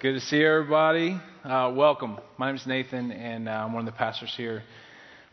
Good to see everybody. Uh, welcome. My name is Nathan, and uh, I'm one of the pastors here.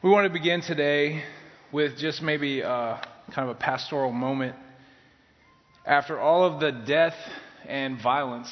We want to begin today with just maybe uh, kind of a pastoral moment. After all of the death and violence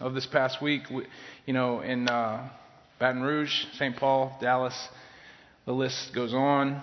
of this past week, we, you know, in uh, Baton Rouge, St. Paul, Dallas, the list goes on.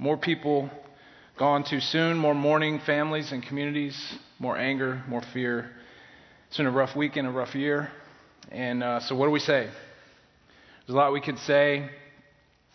More people gone too soon, more mourning families and communities, more anger, more fear. It's been a rough week and a rough year. And uh, so, what do we say? There's a lot we could say,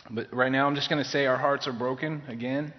but right now I'm just going to say our hearts are broken again.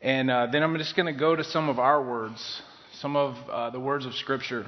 And uh, then I'm just going to go to some of our words, some of uh, the words of Scripture.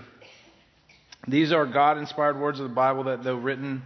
These are God inspired words of the Bible that, though written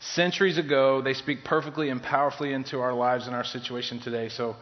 centuries ago, they speak perfectly and powerfully into our lives and our situation today. So,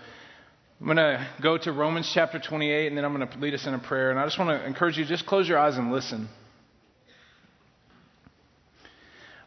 I'm going to go to Romans chapter 28, and then I'm going to lead us in a prayer. And I just want to encourage you just close your eyes and listen.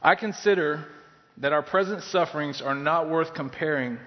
I consider that our present sufferings are not worth comparing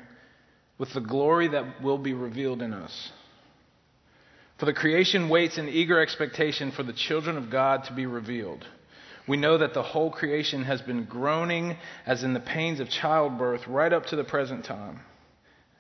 with the glory that will be revealed in us. For the creation waits in eager expectation for the children of God to be revealed. We know that the whole creation has been groaning as in the pains of childbirth right up to the present time.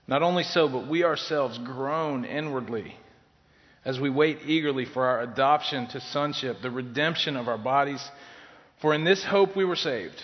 Not only so, but we ourselves groan inwardly as we wait eagerly for our adoption to sonship, the redemption of our bodies. For in this hope we were saved.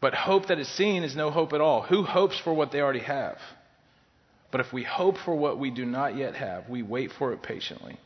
But hope that is seen is no hope at all. Who hopes for what they already have? But if we hope for what we do not yet have, we wait for it patiently.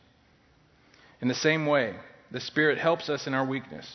In the same way, the Spirit helps us in our weakness.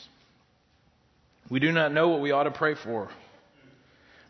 We do not know what we ought to pray for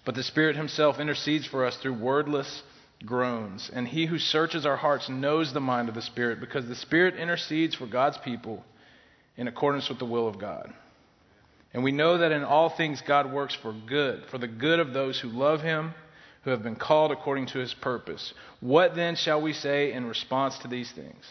but the Spirit Himself intercedes for us through wordless groans. And He who searches our hearts knows the mind of the Spirit, because the Spirit intercedes for God's people in accordance with the will of God. And we know that in all things God works for good, for the good of those who love Him, who have been called according to His purpose. What then shall we say in response to these things?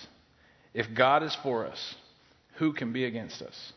If God is for us, who can be against us?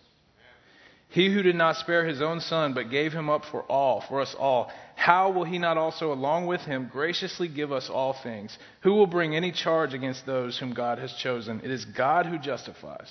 He who did not spare his own son, but gave him up for all, for us all, how will he not also, along with him, graciously give us all things? Who will bring any charge against those whom God has chosen? It is God who justifies.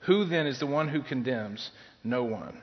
Who then is the one who condemns? No one.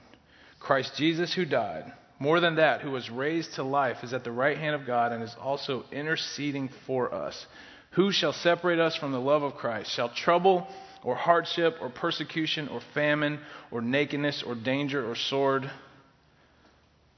Christ Jesus, who died, more than that, who was raised to life, is at the right hand of God and is also interceding for us. Who shall separate us from the love of Christ? Shall trouble or hardship or persecution or famine or nakedness or danger or sword.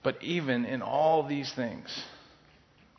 But even in all these things,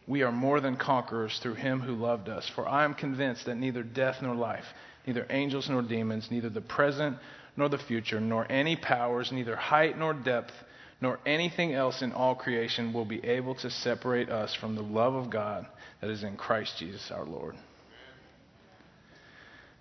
we are more than conquerors through him who loved us. For I am convinced that neither death nor life, neither angels nor demons, neither the present nor the future, nor any powers, neither height nor depth, nor anything else in all creation will be able to separate us from the love of God that is in Christ Jesus our Lord.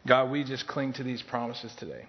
God, we just cling to these promises today.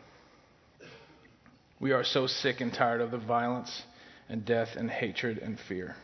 We are so sick and tired of the violence and death and hatred and fear.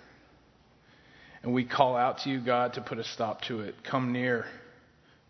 And we call out to you, God, to put a stop to it. Come near,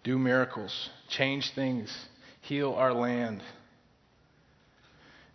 do miracles, change things, heal our land.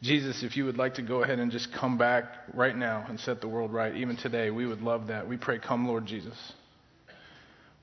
Jesus, if you would like to go ahead and just come back right now and set the world right, even today, we would love that. We pray, come, Lord Jesus.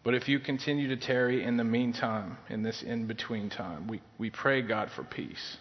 But if you continue to tarry in the meantime, in this in between time, we, we pray, God, for peace.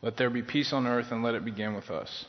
Let there be peace on earth and let it begin with us.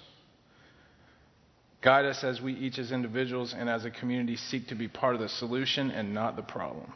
Guide us as we each, as individuals and as a community, seek to be part of the solution and not the problem.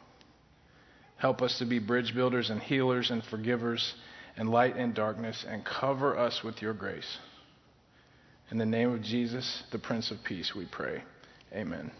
Help us to be bridge builders and healers and forgivers and light in darkness and cover us with your grace. In the name of Jesus, the Prince of Peace, we pray. Amen.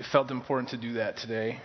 It felt important to do that today.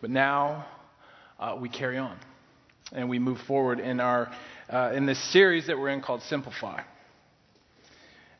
But now uh, we carry on and we move forward in our uh, in this series that we're in called Simplify.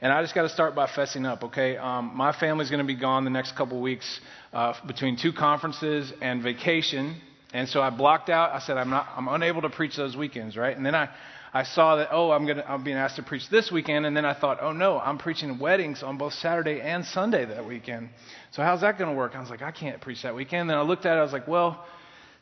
And I just got to start by fessing up, okay? Um, my family's going to be gone the next couple weeks uh, between two conferences and vacation, and so I blocked out. I said I'm not, I'm unable to preach those weekends, right? And then I I saw that, oh, I'm, gonna, I'm being asked to preach this weekend. And then I thought, oh, no, I'm preaching weddings on both Saturday and Sunday that weekend. So how's that going to work? I was like, I can't preach that weekend. Then I looked at it. I was like, well,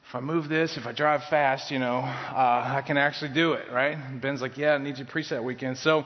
if I move this, if I drive fast, you know, uh, I can actually do it, right? And Ben's like, yeah, I need you to preach that weekend. So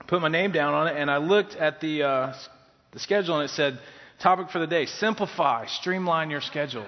I put my name down on it, and I looked at the, uh, the schedule, and it said, topic for the day, simplify, streamline your schedule.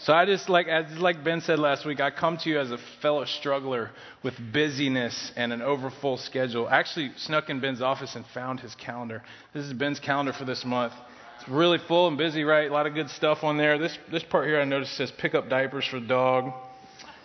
So I just like, as like Ben said last week, I come to you as a fellow struggler with busyness and an overfull schedule. I actually snuck in Ben's office and found his calendar. This is Ben's calendar for this month. It's really full and busy, right? A lot of good stuff on there. This this part here I noticed says pick up diapers for dog.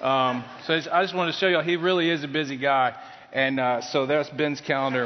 Um, so I just wanted to show y'all he really is a busy guy, and uh, so that's Ben's calendar.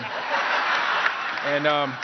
and um,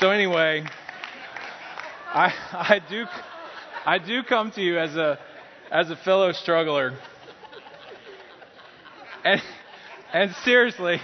so anyway, I, I do, I do come to you as a, as a fellow struggler. And, and seriously,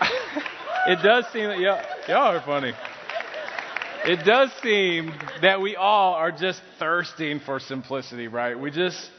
it does seem that y'all, y'all are funny. It does seem that we all are just thirsting for simplicity, right? We just,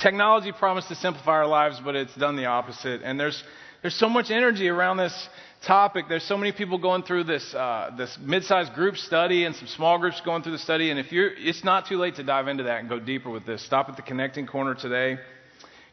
technology promised to simplify our lives, but it's done the opposite. And there's, there's so much energy around this topic. There's so many people going through this uh, this mid-sized group study and some small groups going through the study. And if you're, it's not too late to dive into that and go deeper with this. Stop at the connecting corner today.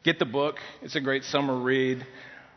Get the book. It's a great summer read.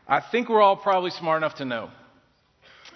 I think we're all probably smart enough to know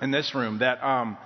in this room that um,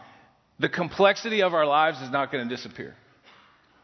the complexity of our lives is not going to disappear.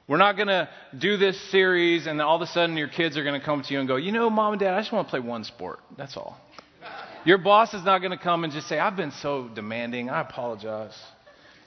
We're not going to do this series and all of a sudden your kids are going to come to you and go, you know, mom and dad, I just want to play one sport. That's all. Your boss is not going to come and just say, I've been so demanding. I apologize.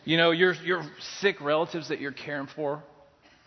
You know, your, your sick relatives that you're caring for,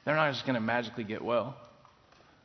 they're not just going to magically get well.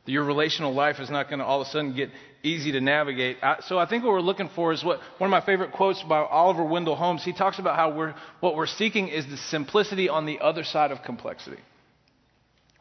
Your relational life is not going to all of a sudden get easy to navigate. So I think what we're looking for is what one of my favorite quotes by Oliver Wendell Holmes. He talks about how we're, what we're seeking is the simplicity on the other side of complexity.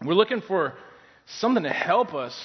We're looking for something to help us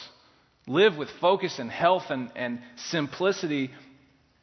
live with focus and health and, and simplicity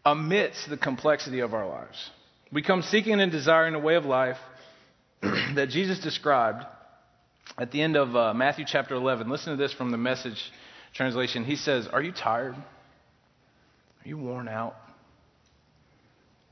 amidst the complexity of our lives. We come seeking and desiring a way of life that Jesus described at the end of uh, Matthew chapter 11. Listen to this from the message translation. He says, Are you tired? Are you worn out?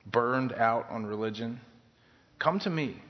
Burned out on religion? Come to me.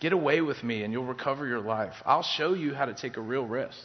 Get away with me and you'll recover your life. I'll show you how to take a real risk.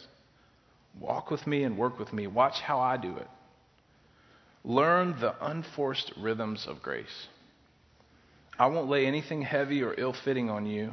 Walk with me and work with me. Watch how I do it. Learn the unforced rhythms of grace. I won't lay anything heavy or ill fitting on you.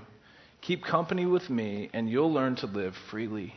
Keep company with me, and you'll learn to live freely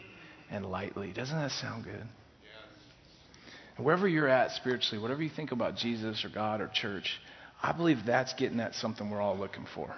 and lightly. Doesn't that sound good? Yes. Wherever you're at spiritually, whatever you think about Jesus or God or church, I believe that's getting at something we're all looking for.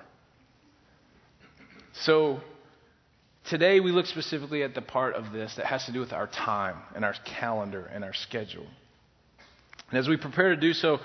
So, today we look specifically at the part of this that has to do with our time and our calendar and our schedule. And as we prepare to do so,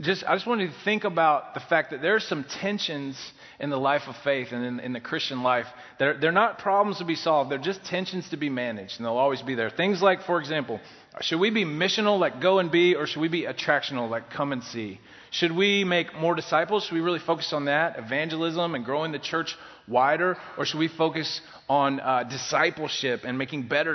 just I just wanted to think about the fact that there are some tensions in the life of faith and in, in the Christian life. They're, they're not problems to be solved. They're just tensions to be managed, and they'll always be there. Things like, for example, should we be missional, like go and be, or should we be attractional, like come and see? Should we make more disciples? Should we really focus on that, evangelism and growing the church wider? Or should we focus on uh, discipleship and making better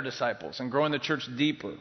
disciples and growing the church deeper?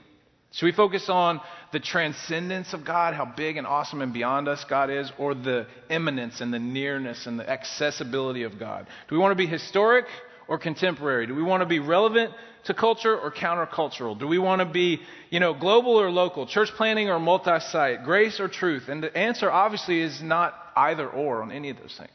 Should we focus on the transcendence of God, how big and awesome and beyond us God is, or the immanence and the nearness and the accessibility of God? Do we want to be historic or contemporary? Do we want to be relevant to culture or countercultural? Do we want to be, you know, global or local, church planting or multi-site, grace or truth? And the answer obviously is not either or on any of those things.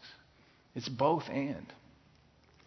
It's both and.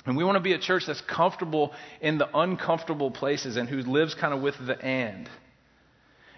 And we want to be a church that's comfortable in the uncomfortable places and who lives kind of with the and.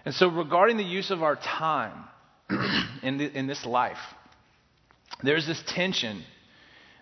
And so, regarding the use of our time in, the, in this life, there's this tension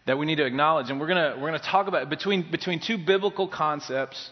that we need to acknowledge. And we're going we're gonna talk about between, between two biblical concepts.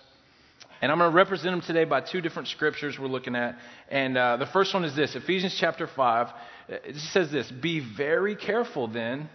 And I'm going to represent them today by two different scriptures we're looking at. And uh, the first one is this Ephesians chapter 5. It says this Be very careful then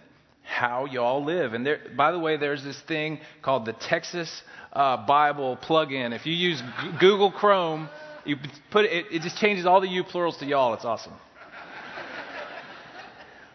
how y'all live. And there, by the way, there's this thing called the Texas uh, Bible plugin. If you use G- Google Chrome, you put it, it just changes all the you plurals to y'all. It's awesome.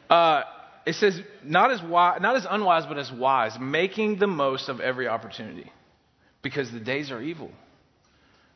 Uh, it says, not as, wise, not as unwise, but as wise, making the most of every opportunity, because the days are evil.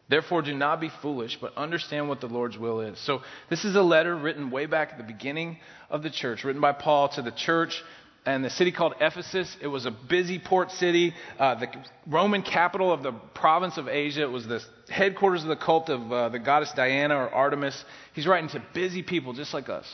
Therefore, do not be foolish, but understand what the Lord's will is. So, this is a letter written way back at the beginning of the church, written by Paul to the church and the city called Ephesus. It was a busy port city, uh, the Roman capital of the province of Asia. It was the headquarters of the cult of uh, the goddess Diana or Artemis. He's writing to busy people just like us.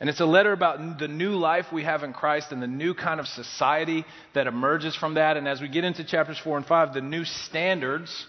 And it's a letter about the new life we have in Christ and the new kind of society that emerges from that. And as we get into chapters 4 and 5, the new standards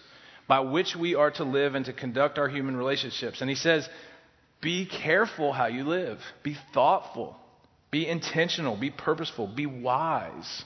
by which we are to live and to conduct our human relationships. And he says, be careful how you live, be thoughtful, be intentional, be purposeful, be wise,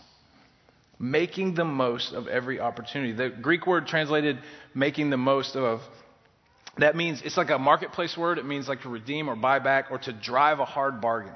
making the most of every opportunity. The Greek word translated making the most of that means it's like a marketplace word. It means like to redeem or buy back or to drive a hard bargain.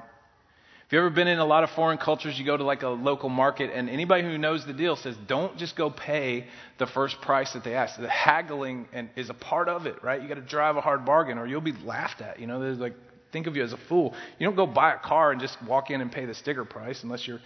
If you've ever been in a lot of foreign cultures, you go to like a local market, and anybody who knows the deal says, don't just go pay the first price that they ask. The haggling and is a part of it, right? You got to drive a hard bargain, or you'll be laughed at. You know, there's like think of you as a fool. You don't go buy a car and just walk in and pay the sticker price unless you're,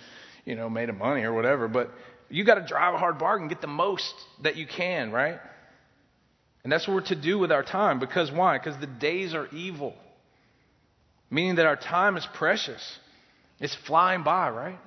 you know, made of money or whatever. But you got to drive a hard bargain, get the most that you can, right? And that's what we're to do with our time. Because why? Because the days are evil. Meaning that our time is precious. It's flying by, right?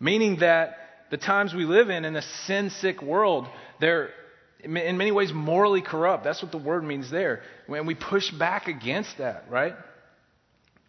Meaning that the times we live in, in a sin sick world, they're in many ways morally corrupt. That's what the word means there. When we push back against that, right?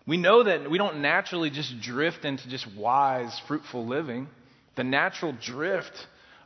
We know that we don't naturally just drift into just wise, fruitful living. The natural drift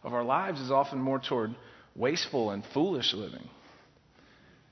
of our lives is often more toward wasteful and foolish living.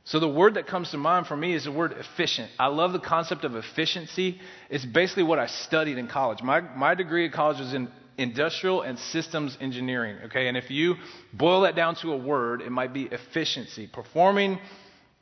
So the word that comes to mind for me is the word efficient. I love the concept of efficiency. It's basically what I studied in college. My, my degree at college was in industrial and systems engineering. Okay, and if you boil that down to a word, it might be efficiency, performing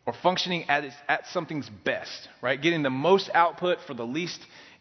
or functioning at, its, at something's best, right? Getting the most output for the least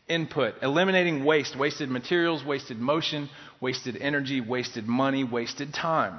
input, eliminating waste, wasted materials, wasted motion, wasted energy, wasted money, wasted time.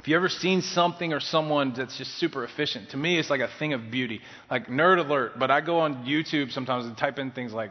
If you ever seen something or someone that's just super efficient, to me it's like a thing of beauty. Like nerd alert, but I go on YouTube sometimes and type in things like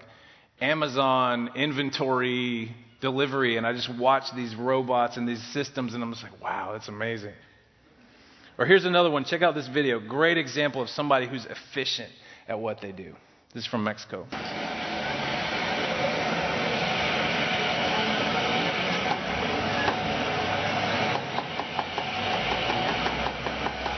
Amazon inventory delivery and I just watch these robots and these systems and I'm just like, wow, that's amazing. Or here's another one. Check out this video. Great example of somebody who's efficient at what they do. This is from Mexico.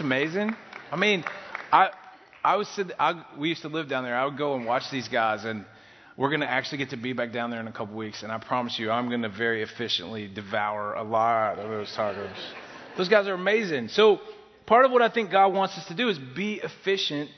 Amazing? I mean, I, I was, I, we used to live down there. I would go and watch these guys, and we're going to actually get to be back down there in a couple weeks. And I promise you, I'm going to very efficiently devour a lot of those tacos. Those guys are amazing. So, part of what I think God wants us to do is be efficient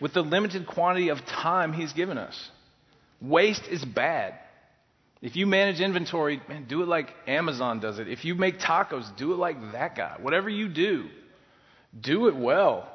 with the limited quantity of time He's given us. Waste is bad. If you manage inventory, man, do it like Amazon does it. If you make tacos, do it like that guy. Whatever you do, do it well.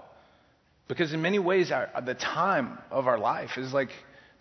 Because in many ways, our, the time of our life is like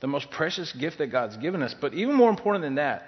the most precious gift that God's given us. But even more important than that,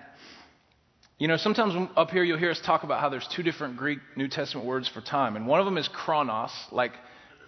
you know, sometimes up here you'll hear us talk about how there's two different Greek New Testament words for time. And one of them is chronos, like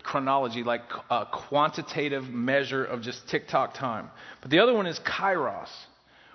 chronology, like a quantitative measure of just tick tock time. But the other one is kairos,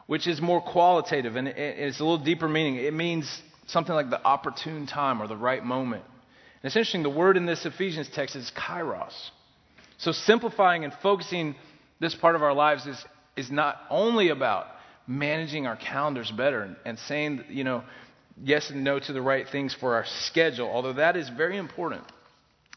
which is more qualitative and it's a little deeper meaning. It means something like the opportune time or the right moment. And it's interesting, the word in this Ephesians text is kairos. So simplifying and focusing this part of our lives is, is not only about managing our calendars better and, and saying, you know, yes and no to the right things for our schedule, although that is very important.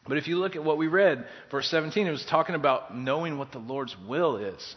But if you look at what we read, verse 17, it was talking about knowing what the Lord's will is.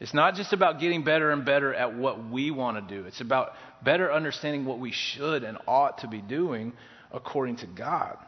It's not just about getting better and better at what we want to do. It's about better understanding what we should and ought to be doing according to God.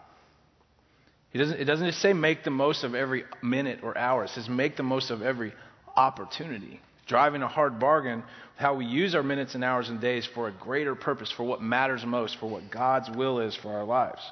He doesn't, it doesn't just say make the most of every minute or hour. It says make the most of every opportunity. Driving a hard bargain with how we use our minutes and hours and days for a greater purpose, for what matters most, for what God's will is for our lives.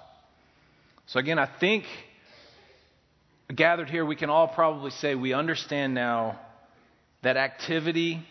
So, again, I think gathered here, we can all probably say we understand now that activity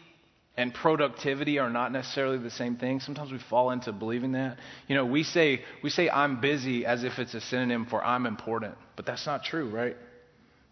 and productivity are not necessarily the same thing. Sometimes we fall into believing that. You know, we say we say I'm busy as if it's a synonym for I'm important, but that's not true, right?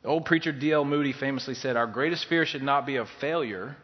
The old preacher D.L. Moody famously said, "Our greatest fear should not be of failure,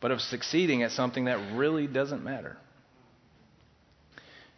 but of succeeding at something that really doesn't matter."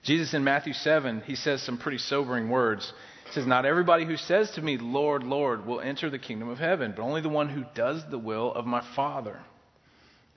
Jesus in Matthew 7, he says some pretty sobering words. He says, Not everybody who says to me, Lord, Lord, will enter the kingdom of heaven, but only the one who does the will of my Father.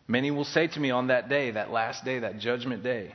Many will say to me on that day, that last day, that judgment day,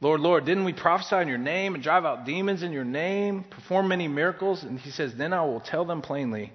Lord, Lord, didn't we prophesy in your name and drive out demons in your name, perform many miracles? And he says, Then I will tell them plainly,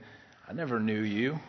I never knew you.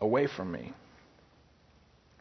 Away from me.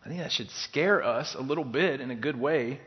I think that should scare us a little bit in a good way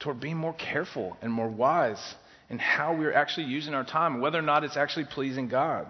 toward being more careful and more wise in how we're actually using our time, whether or not it's actually pleasing God.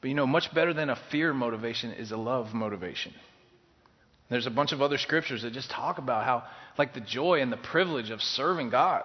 But you know, much better than a fear motivation is a love motivation. There's a bunch of other scriptures that just talk about how, like, the joy and the privilege of serving God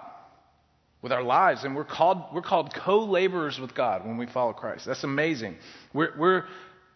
with our lives. And we're called, we're called co laborers with God when we follow Christ. That's amazing. We're, we're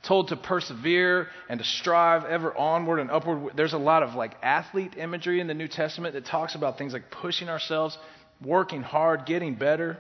told to persevere and to strive ever onward and upward. There's a lot of like athlete imagery in the New Testament that talks about things like pushing ourselves, working hard, getting better.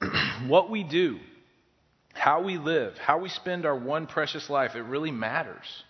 what we do, how we live, how we spend our one precious life, it really matters.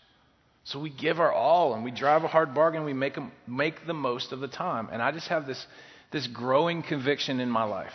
So we give our all and we drive a hard bargain. We make, make the most of the time. And I just have this, this growing conviction in my life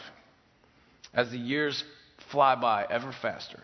as the years fly by ever faster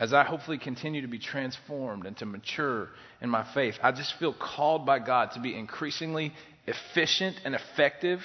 as I hopefully continue to be transformed and to mature in my faith, I just feel called by God to be increasingly efficient and effective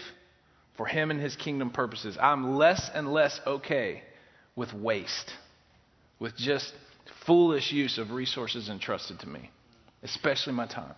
for Him and His kingdom purposes. I'm less and less okay with waste, with just foolish use of resources entrusted to me, especially my time.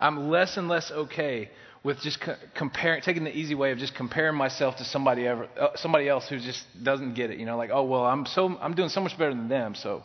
I'm less and less okay with just comparing, taking the easy way of just comparing myself to somebody ever, uh, somebody else who just doesn't get it. You know, like, oh well, I'm so I'm doing so much better than them, so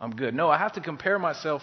I'm good. No, I have to compare myself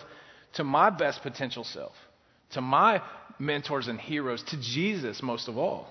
to my best potential self, to my mentors and heroes, to Jesus most of all,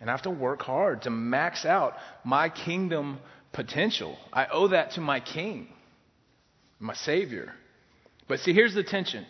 and I have to work hard to max out my kingdom potential. I owe that to my King, my Savior. But see, here's the tension.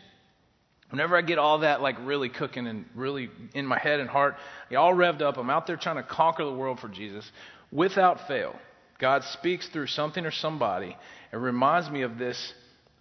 Whenever I get all that like really cooking and really in my head and heart, all revved up, I'm out there trying to conquer the world for Jesus. Without fail, God speaks through something or somebody and reminds me of this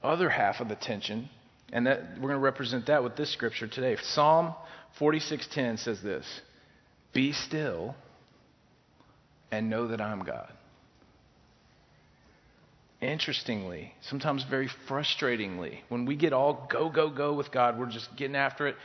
other half of the tension, and that we're going to represent that with this scripture today. Psalm 46:10 says this: "Be still and know that I'm God." Interestingly, sometimes very frustratingly, when we get all go, go, go with God, we're just getting after it.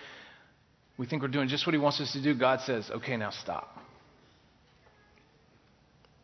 We think we're doing just what He wants us to do. God says, okay, now stop.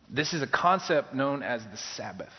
This is a concept known as the Sabbath.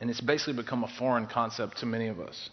And it's basically become a foreign concept to many of us.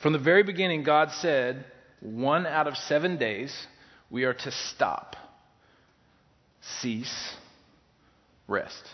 From the very beginning, God said, one out of seven days, we are to stop, cease, rest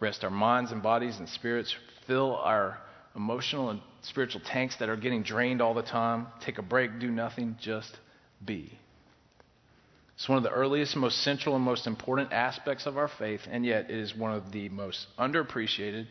rest our minds and bodies and spirits, fill our emotional and spiritual tanks that are getting drained all the time, take a break, do nothing, just be. It's one of the earliest, most central, and most important aspects of our faith, and yet it is one of the most underappreciated,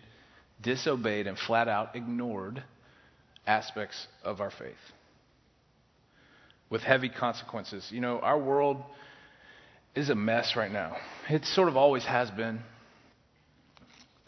disobeyed, and flat out ignored aspects of our faith. With heavy consequences. You know, our world is a mess right now. It sort of always has been.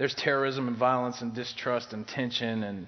There's terrorism and violence and distrust and tension and,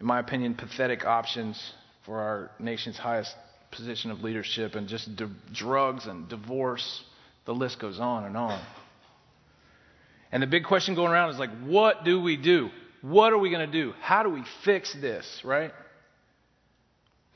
in my opinion, pathetic options for our nation's highest position of leadership and just d- drugs and divorce. The list goes on and on. And the big question going around is like, what do we do? What are we going to do? How do we fix this, right?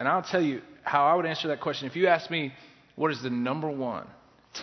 And I'll tell you how I would answer that question. If you ask me, what is the number one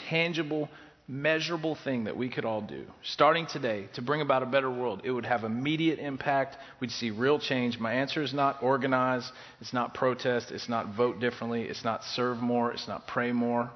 tangible measurable thing that we could all do, starting today, to bring about a better world, it would have immediate impact. We'd see real change. My answer is not organize, it's not protest, it's not vote differently, it's not serve more, it's not pray more.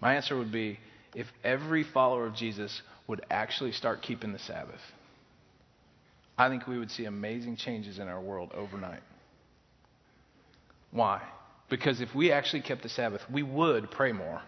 My answer would be if every follower of Jesus would actually start keeping the Sabbath, I think we would see amazing changes in our world overnight. Why? Because if we actually kept the Sabbath, we would pray more.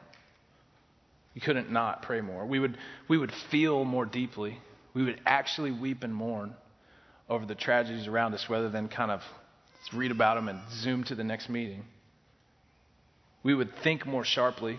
You couldn't not pray more. We would, we would feel more deeply. We would actually weep and mourn over the tragedies around us rather than kind of read about them and zoom to the next meeting. We would think more sharply.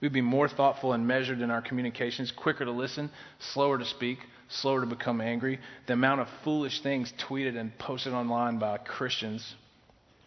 We'd be more thoughtful and measured in our communications, quicker to listen, slower to speak, slower to become angry. The amount of foolish things tweeted and posted online by Christians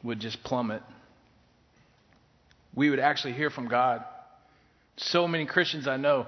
would just plummet. We would actually hear from God. So many Christians I know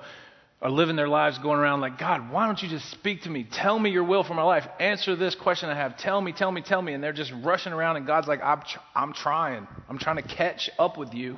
are living their lives going around like, God, why don't you just speak to me? Tell me your will for my life. Answer this question I have. Tell me, tell me, tell me. And they're just rushing around, and God's like, I'm, tr- I'm trying. I'm trying to catch up with you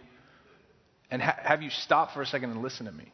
and ha- have you stop for a second and listen to me.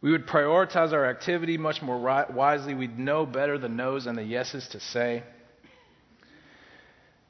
We would prioritize our activity much more ri- wisely. We'd know better the no's and the yeses to say.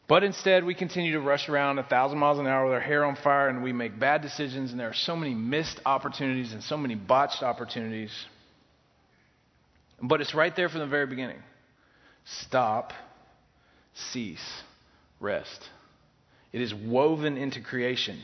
But instead, we continue to rush around a thousand miles an hour with our hair on fire, and we make bad decisions, and there are so many missed opportunities and so many botched opportunities. But it's right there from the very beginning stop, cease, rest. It is woven into creation.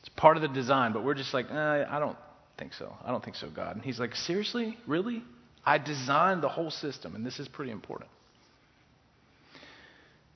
It's part of the design, but we're just like, eh, I don't think so. I don't think so, God. And He's like, seriously? Really? I designed the whole system, and this is pretty important.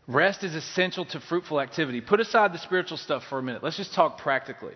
Rest is essential to fruitful activity. Put aside the spiritual stuff for a minute. Let's just talk practically.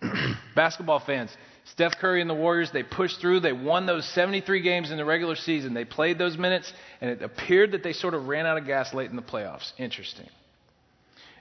Basketball fans, Steph Curry and the Warriors, they pushed through. They won those 73 games in the regular season. They played those minutes, and it appeared that they sort of ran out of gas late in the playoffs. Interesting.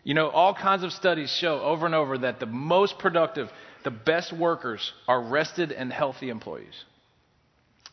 You know, all kinds of studies show over and over that the most productive, the best workers are rested and healthy employees.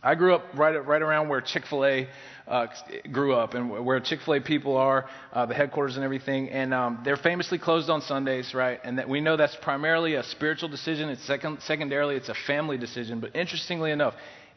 I grew up right, right around where Chick fil A uh, grew up and where Chick fil A people are, uh, the headquarters and everything. And um, they're famously closed on Sundays, right? And that we know that's primarily a spiritual decision. It's second, secondarily, it's a family decision. But interestingly enough,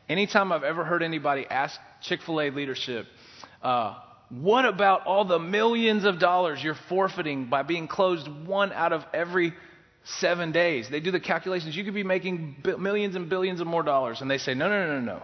anytime I've ever heard anybody ask Chick fil A leadership, uh, what about all the millions of dollars you're forfeiting by being closed one out of every seven days? They do the calculations. You could be making millions and billions of more dollars. And they say, no, no, no, no, no.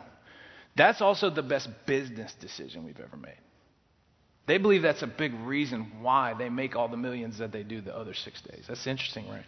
That's also the best business decision we've ever made. They believe that's a big reason why they make all the millions that they do the other six days. That's interesting, right?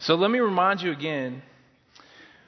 So let me remind you again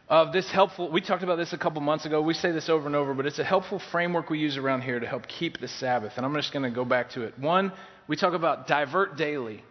of this helpful. We talked about this a couple months ago. We say this over and over, but it's a helpful framework we use around here to help keep the Sabbath. And I'm just going to go back to it. One, we talk about divert daily.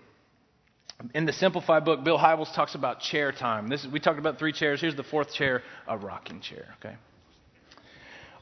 In the Simplified book, Bill Hybels talks about chair time. This, we talked about three chairs. Here's the fourth chair, a rocking chair. Okay.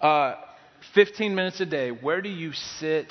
Uh, 15 minutes a day, where do you sit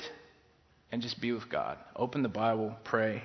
and just be with God? Open the Bible, pray.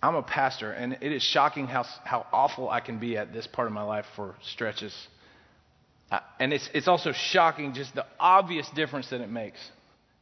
I'm a pastor, and it is shocking how, how awful I can be at this part of my life for stretches. Uh, and it's, it's also shocking just the obvious difference that it makes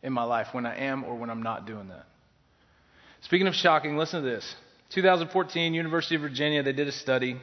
in my life when I am or when I'm not doing that. Speaking of shocking, listen to this. 2014, University of Virginia, they did a study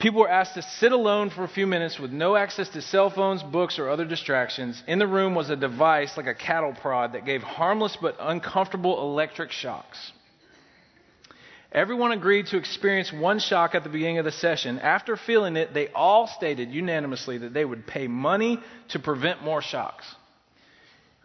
People were asked to sit alone for a few minutes with no access to cell phones, books, or other distractions. In the room was a device like a cattle prod that gave harmless but uncomfortable electric shocks. Everyone agreed to experience one shock at the beginning of the session. After feeling it, they all stated unanimously that they would pay money to prevent more shocks.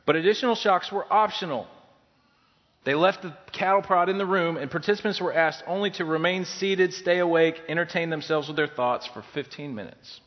But additional shocks were optional. They left the cattle prod in the room, and participants were asked only to remain seated, stay awake, entertain themselves with their thoughts for 15 minutes.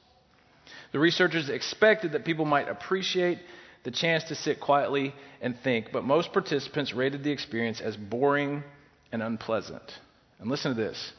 The researchers expected that people might appreciate the chance to sit quietly and think, but most participants rated the experience as boring and unpleasant. And listen to this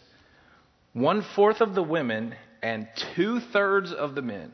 one fourth of the women and two thirds of the men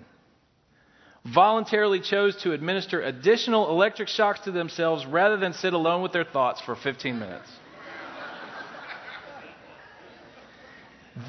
voluntarily chose to administer additional electric shocks to themselves rather than sit alone with their thoughts for 15 minutes.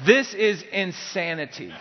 this is insanity.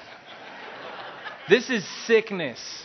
This is sickness.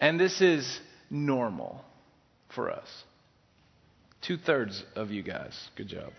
And this is normal for us. Two thirds of you guys. Good job.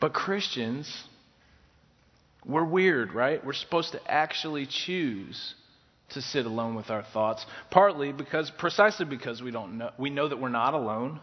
But Christians, we're weird, right? We're supposed to actually choose to sit alone with our thoughts, partly because precisely because we don't know we know that we're not alone.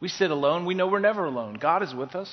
We sit alone, we know we're never alone. God is with us.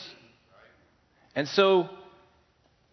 And so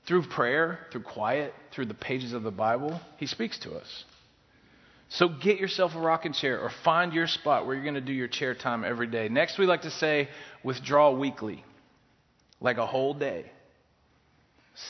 through prayer, through quiet, through the pages of the Bible, he speaks to us. So get yourself a rocking chair or find your spot where you're going to do your chair time every day. Next, we like to say withdraw weekly, like a whole day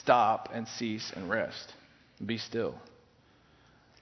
stop and cease and rest. Be still.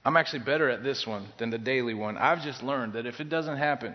I'm actually better at this one than the daily one. I've just learned that if it doesn't happen,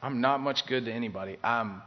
I'm not much good to anybody. I'm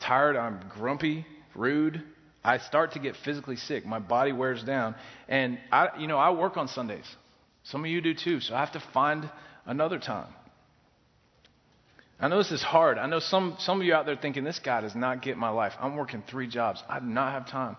tired, I'm grumpy, rude. I start to get physically sick. My body wears down. And I you know, I work on Sundays. Some of you do too, so I have to find another time. I know this is hard. I know some, some of you out there thinking, this guy does not get my life. I'm working three jobs. I do not have time.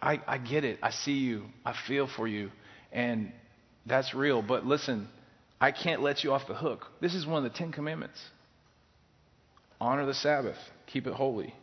I, I get it. I see you. I feel for you. And that's real. But listen, I can't let you off the hook. This is one of the Ten Commandments honor the Sabbath, keep it holy.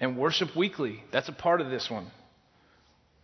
And worship weekly. That's a part of this one.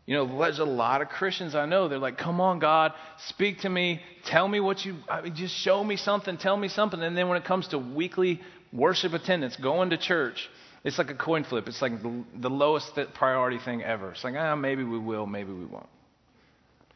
You know, there's a lot of Christians I know. They're like, come on, God, speak to me. Tell me what you, I mean, just show me something. Tell me something. And then when it comes to weekly worship attendance, going to church, it's like a coin flip. It's like the, lowest priority thing ever. It's like, ah, maybe we will, maybe we won't.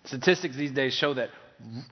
Statistics these days show that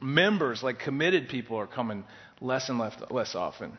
members, like committed people, are coming less and less, less often.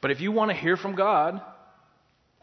But if you want to hear from God,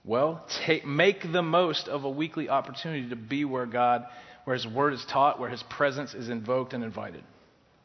well, take, make the most of a weekly opportunity to be where God, where His Word is taught, where His presence is invoked and invited.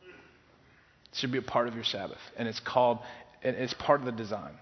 It should be a part of your Sabbath, and it's called, it's part of the design.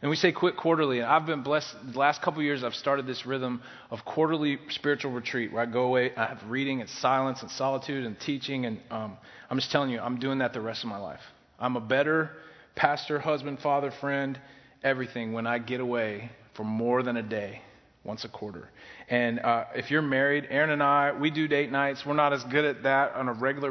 And we say quit quarterly. And I've been blessed. The last couple years, I've started this rhythm of quarterly spiritual retreat where I go away, I have reading and silence and solitude and teaching. And um, I'm just telling you, I'm doing that the rest of my life. I'm a better pastor, husband, father, friend, everything when I get away for more than a day, once a quarter. And uh, if you're married, Aaron and I, we do date nights. We're not as good at that on a regular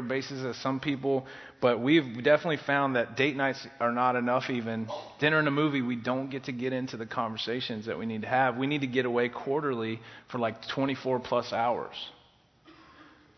basis as some people, but we've definitely found that date nights are not enough even. Dinner and a movie, we don't get to get into the conversations that we need to have. We need to get away quarterly for like 24 plus hours.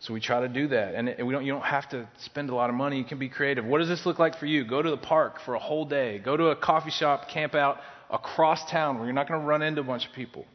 So we try to do that. And we don't, you don't have to spend a lot of money. You can be creative. What does this look like for you? Go to the park for a whole day. Go to a coffee shop, camp out across town where you're not going to run into a bunch of people.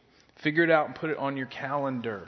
Figure it out and put it on your calendar.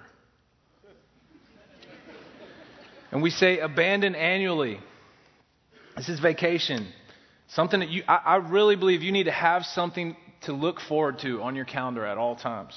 and we say abandon annually. This is vacation. Something that you, I, I really believe you need to have something to look forward to on your calendar at all times.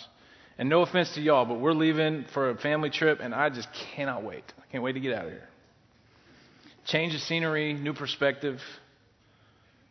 And no offense to y'all, but we're leaving for a family trip, and I just cannot wait. I can't wait to get out of here. Change of scenery, new perspective.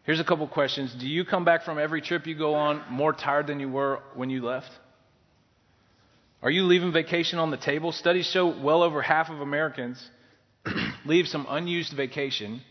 Here's a couple questions. Do you come back from every trip you go on more tired than you were when you left? Are you leaving vacation on the table? Studies show well over half of Americans leave some unused vacation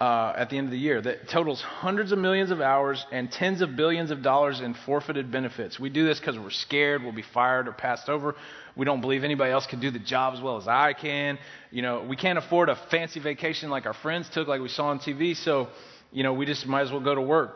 uh, at the end of the year that totals hundreds of millions of hours and tens of billions of dollars in forfeited benefits. We do this because we're scared we'll be fired or passed over. We don't believe anybody else can do the job as well as I can. You know, we can't afford a fancy vacation like our friends took, like we saw on TV. So, you know, we just might as well go to work.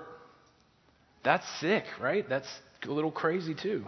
That's sick, right? That's a little crazy too.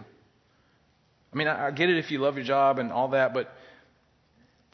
I mean, I, I get it if you love your job and all that, but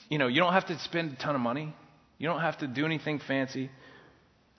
you know, you don't have to spend a ton of money. You don't have to do anything fancy.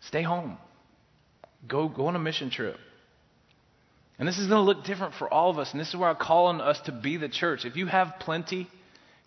Stay home. Go, go on a mission trip. And this is going to look different for all of us. And this is where I call on us to be the church. If you have plenty,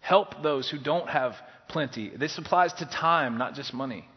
help those who don't have plenty. This applies to time, not just money.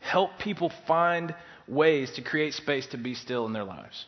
Help people find ways to create space to be still in their lives.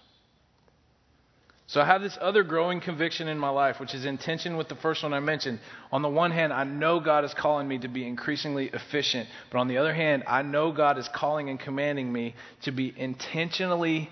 So I have this other growing conviction in my life, which is in tension with the first one I mentioned. On the one hand, I know God is calling me to be increasingly efficient, but on the other hand, I know God is calling and commanding me to be intentionally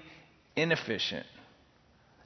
inefficient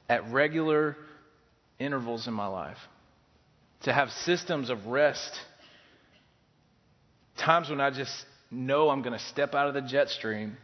at regular intervals in my life. To have systems of rest, times when I just know I'm going to step out of the jet stream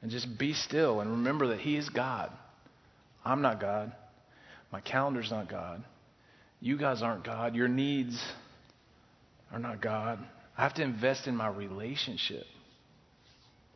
and just be still and remember that He is God. I'm not God. My calendar's not God. You guys aren't God. Your needs are not God. I have to invest in my relationship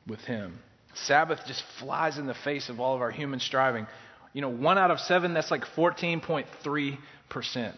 with Him. Sabbath just flies in the face of all of our human striving. You know, one out of seven, that's like 14.3%.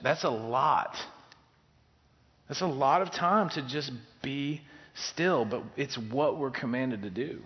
That's a lot. That's a lot of time to just be still, but it's what we're commanded to do.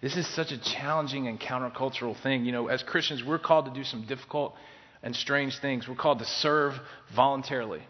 This is such a challenging and countercultural thing. You know, as Christians, we're called to do some difficult and strange things. We're called to serve voluntarily.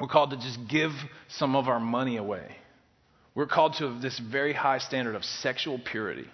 We're called to just give some of our money away. We're called to this very high standard of sexual purity.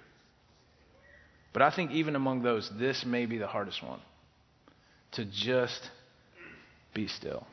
But I think even among those, this may be the hardest one to just be still.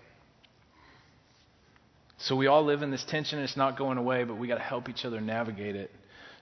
So we all live in this tension, it's not going away, but we got to help each other navigate it.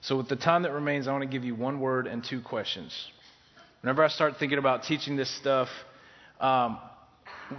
So, with the time that remains, I want to give you one word and two questions. Whenever I start thinking about teaching this stuff, um,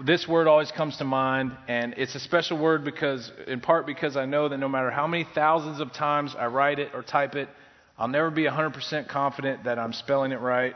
this word always comes to mind, and it's a special word because, in part, because I know that no matter how many thousands of times I write it or type it, I'll never be 100% confident that I'm spelling it right,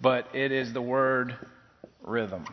but it is the word rhythm.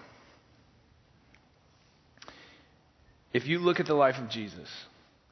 If you look at the life of Jesus,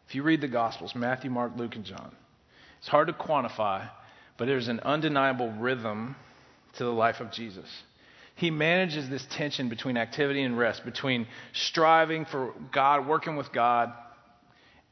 if you read the Gospels, Matthew, Mark, Luke, and John, it's hard to quantify, but there's an undeniable rhythm to the life of Jesus. He manages this tension between activity and rest, between striving for God, working with God,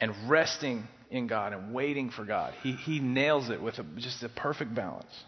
and resting in God and waiting for God. He, he nails it with a, just a perfect balance.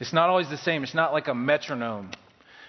It's not always the same, it's not like a metronome.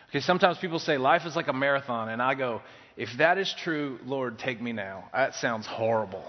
Okay, sometimes people say life is like a marathon, and I go, if that is true, Lord, take me now. That sounds horrible.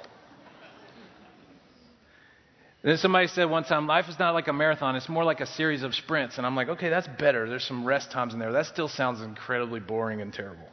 And then somebody said one time, life is not like a marathon, it's more like a series of sprints. And I'm like, okay, that's better. There's some rest times in there. That still sounds incredibly boring and terrible.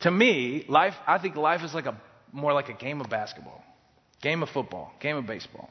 To me, life, I think life is like a, more like a game of basketball, game of football, game of baseball.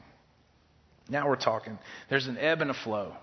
Now we're talking. There's an ebb and a flow.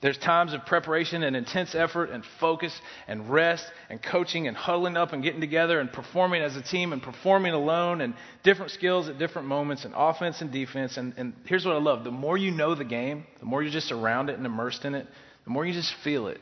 There's times of preparation and intense effort and focus and rest and coaching and huddling up and getting together and performing as a team and performing alone and different skills at different moments and offense and defense. And, and here's what I love the more you know the game, the more you're just around it and immersed in it, the more you just feel it.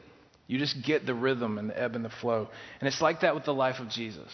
You just get the rhythm and the ebb and the flow. And it's like that with the life of Jesus.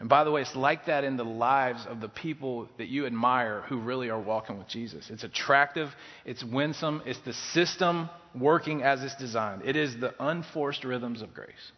And by the way, it's like that in the lives of the people that you admire who really are walking with Jesus. It's attractive, it's winsome, it's the system working as it's designed. It is the unforced rhythms of grace.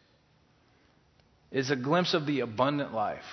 It's a glimpse of the abundant life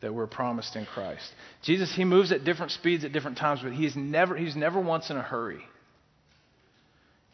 that we're promised in Christ. Jesus, he moves at different speeds at different times, but he's never, he's never once in a hurry.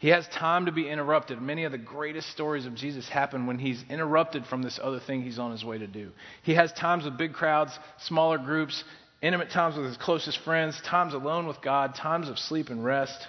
He has time to be interrupted. Many of the greatest stories of Jesus happen when he's interrupted from this other thing he's on his way to do. He has times with big crowds, smaller groups, intimate times with his closest friends, times alone with God, times of sleep and rest.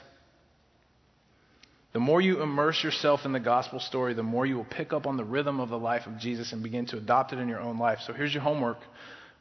The more you immerse yourself in the gospel story, the more you will pick up on the rhythm of the life of Jesus and begin to adopt it in your own life. So here's your homework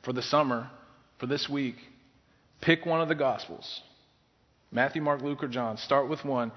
for the summer, for this week. Pick one of the gospels Matthew, Mark, Luke, or John. Start with one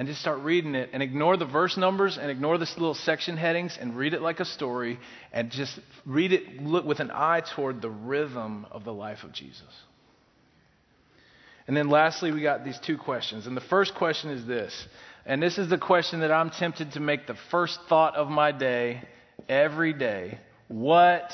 and just start reading it and ignore the verse numbers and ignore the little section headings and read it like a story and just read it look with an eye toward the rhythm of the life of Jesus. And then lastly, we got these two questions. And the first question is this. And this is the question that I'm tempted to make the first thought of my day every day. What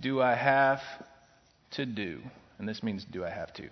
do I have to do? And this means, do I have to?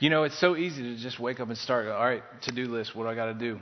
You know, it's so easy to just wake up and start, all right, to do list, what do I got to do?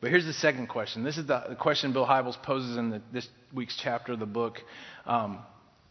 But here's the second question. This is the, question Bill Hybels poses in the, this week's chapter of the book. Um,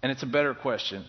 and it's a better question.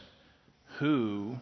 Who,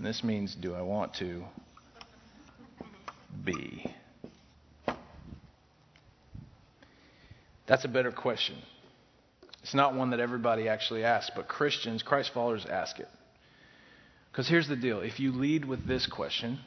this means do I want to be? That's a better question. It's not one that everybody actually asks, but Christians, Christ followers, ask it. Because here's the deal if you lead with this question,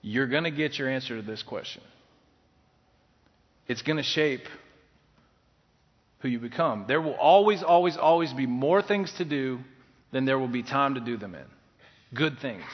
you're going to get your answer to this question. It's going to shape who you become. There will always, always, always be more things to do than there will be time to do them in. Good things.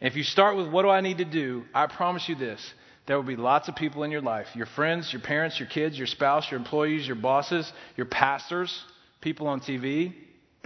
If you start with what do I need to do, I promise you this there will be lots of people in your life your friends, your parents, your kids, your spouse, your employees, your bosses, your pastors, people on TV,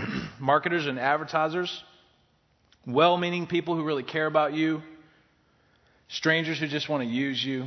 marketers and advertisers, well meaning people who really care about you, strangers who just want to use you,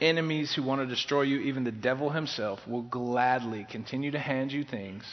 enemies who want to destroy you, even the devil himself will gladly continue to hand you things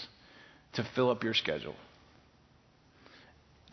to fill up your schedule,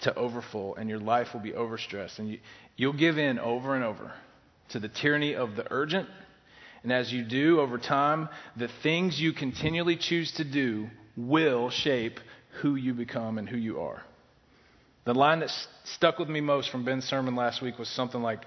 to overfull, and your life will be overstressed. And you, you'll give in over and over to the tyranny of the urgent. And as you do over time, the things you continually choose to do will shape who you become and who you are. The line that stuck with me most from Ben's sermon last week was something like,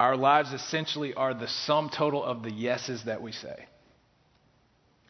Our lives essentially are the sum total of the yeses that we say.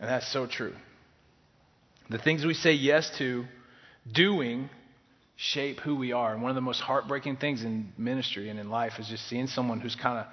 And that's so true. The things we say yes to, doing, shape who we are. And one of the most heartbreaking things in ministry and in life is just seeing someone who's kind of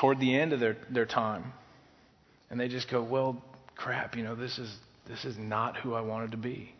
toward the end of their, their time. And they just go, Well, crap, you know, this is this is not who I wanted to be.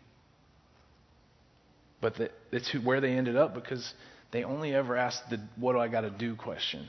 But the, it's who, where they ended up because they only ever asked the what do I got to do question.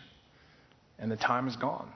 And the time is gone.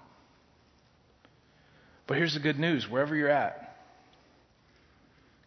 But here's the good news wherever you're at,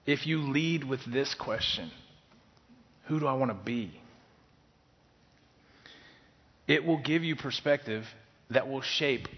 if you lead with this question, who do I want to be? It will give you perspective that will shape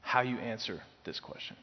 how you answer this question,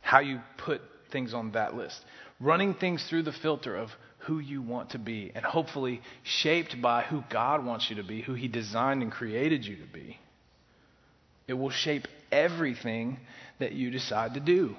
how you put things on that list, running things through the filter of who you want to be, and hopefully shaped by who God wants you to be, who He designed and created you to be. It will shape everything that you decide to do.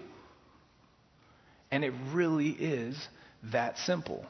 And it really is that simple.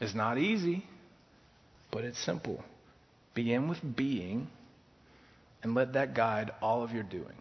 It's not easy, but it's simple. Begin with being and let that guide all of your doing.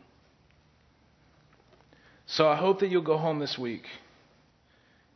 So I hope that you'll go home this week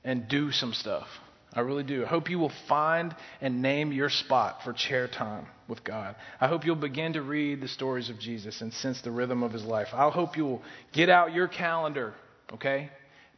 and do some stuff. I really do. I hope you will find and name your spot for chair time with God. I hope you'll begin to read the stories of Jesus and sense the rhythm of his life. I hope you will get out your calendar, okay?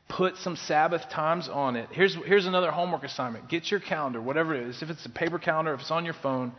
Put some Sabbath times on it. Here's, here's another homework assignment. Get your calendar, whatever it is. If it's a paper calendar, if it's on your phone,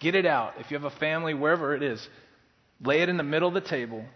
get it out. If you have a family, wherever it is, lay it in the middle of the table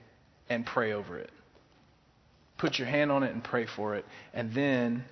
and pray over it. Put your hand on it and pray for it. And then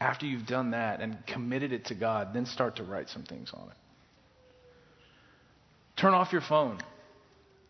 after you've done that and committed it to God, then start to write some things on it. Turn off your phone.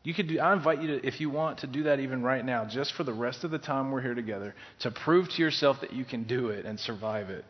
You could do, I invite you to, if you want, to do that even right now, just for the rest of the time we're here together, to prove to yourself that you can do it and survive it.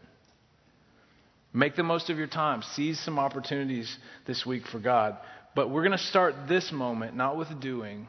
Make the most of your time. Seize some opportunities this week for God. But we're going to start this moment not with doing,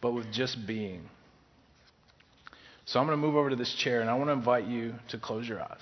but with just being. So I'm going to move over to this chair and I want to invite you to close your eyes.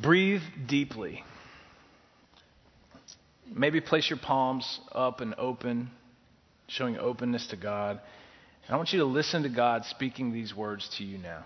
Breathe deeply. Maybe place your palms up and open, showing openness to God. And I want you to listen to God speaking these words to you now.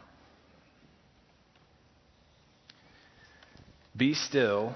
Be still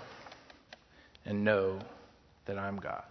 and know that I'm God.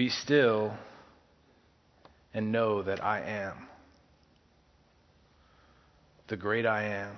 Be still and know that I am the great I am,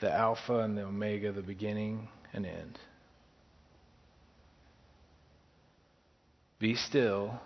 the Alpha and the Omega, the beginning and end. Be still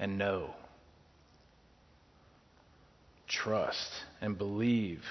and know. Trust and believe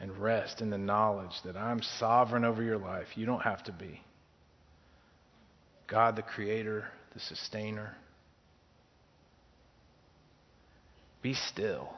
and rest in the knowledge that I'm sovereign over your life. You don't have to be. God, the Creator, the Sustainer. Be still.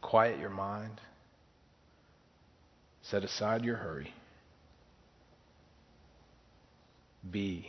Quiet your mind. Set aside your hurry. Be.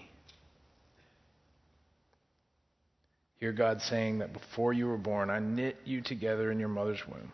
Hear God saying that before you were born, I knit you together in your mother's womb.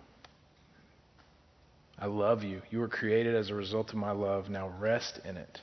I love you. You were created as a result of my love. Now rest in it.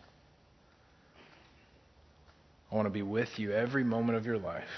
I want to be with you every moment of your life.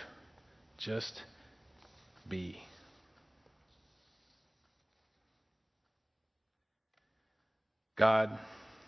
Just be. God,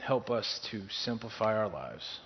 help us to simplify our lives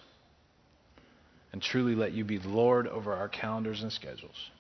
and truly let you be Lord over our calendars and schedules.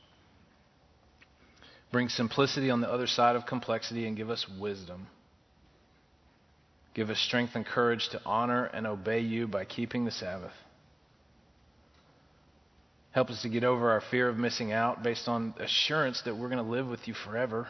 Bring simplicity on the other side of complexity and give us wisdom. Give us strength and courage to honor and obey you by keeping the Sabbath. Help us to get over our fear of missing out based on assurance that we're going to live with you forever.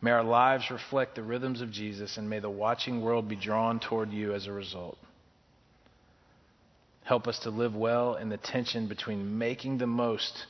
May our lives reflect the rhythms of Jesus, and may the watching world be drawn toward you as a result. Help us to live well in the tension between making the most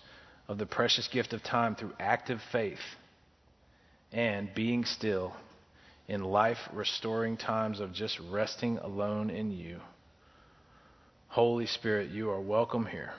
of the precious gift of time through active faith and being still in life restoring times of just resting alone in you. Holy Spirit, you are welcome here.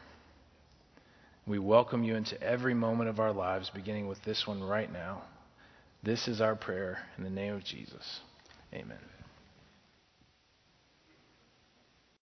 We welcome you into every moment of our lives, beginning with this one right now. This is our prayer in the name of Jesus. Amen.